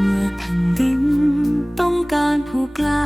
เมื่อแผ่นดินต้องการผู้กล้า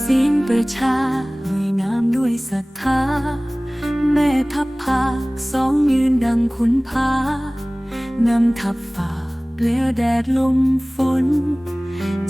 เสียงประชาลุยน้ำด้วยศรัทธา แม่ทัพภาคสองยืนดังขุนพานำทัพฝ่าเปลวแดดลมฝน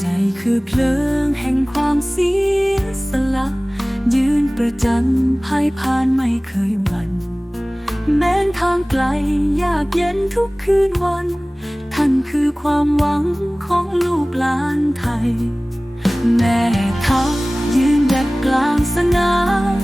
ใจคือเพลิงแห่งความเสียสละ ยืนประจันภัยผ่านไม่เคยหวั่น แม้นทางไกลยากเย็นทุกคืนวัน ท่านคือความหวังของลูกหลานไทย แม่ทัพยืนแดดกลางสนาม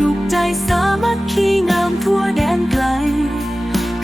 ลุกใจสามัคคีงามทั่วแดนไกล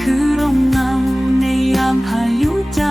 คือร่มเงาในยามพายุใจ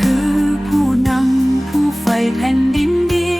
คือผู้นำผู้ใฝ่แผ่นดินดี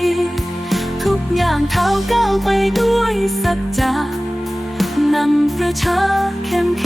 ทุกอย่างเท้าก้าวไปด้วยสัจจะนำประชาเข้มแ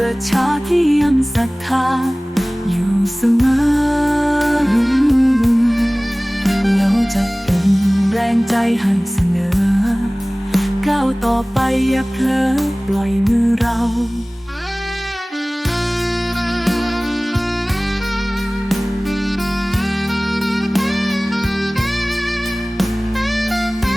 ประชาที่ยังศรัทธาอยู่เสมอเราจะเป็นแรงใจให้เสนอ ก้าวต่อไปอย่าเพลอปล่อยมือเรา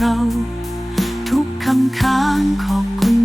เรา ทุกคำค้างขอบคุณ